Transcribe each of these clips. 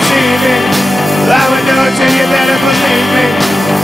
achieve me. I would do it to you, better believe me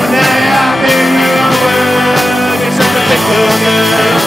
When I have in your world It's a little girl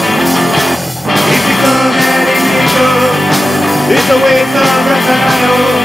Easy go, man, easy go It's a way for revival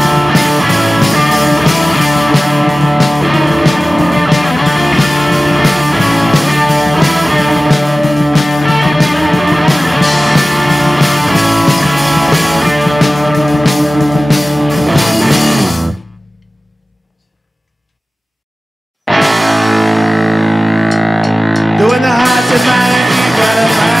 to mine,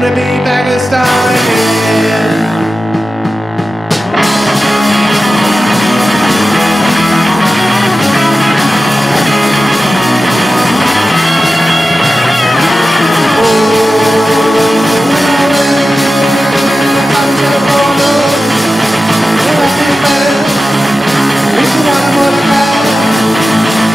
gonna be back in style.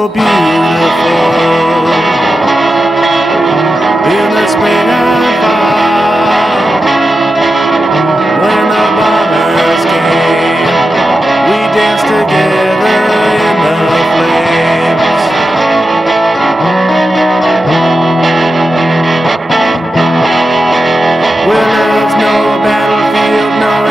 so beautiful in the spring and fall.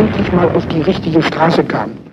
endlich mal auf die richtige Straße kam.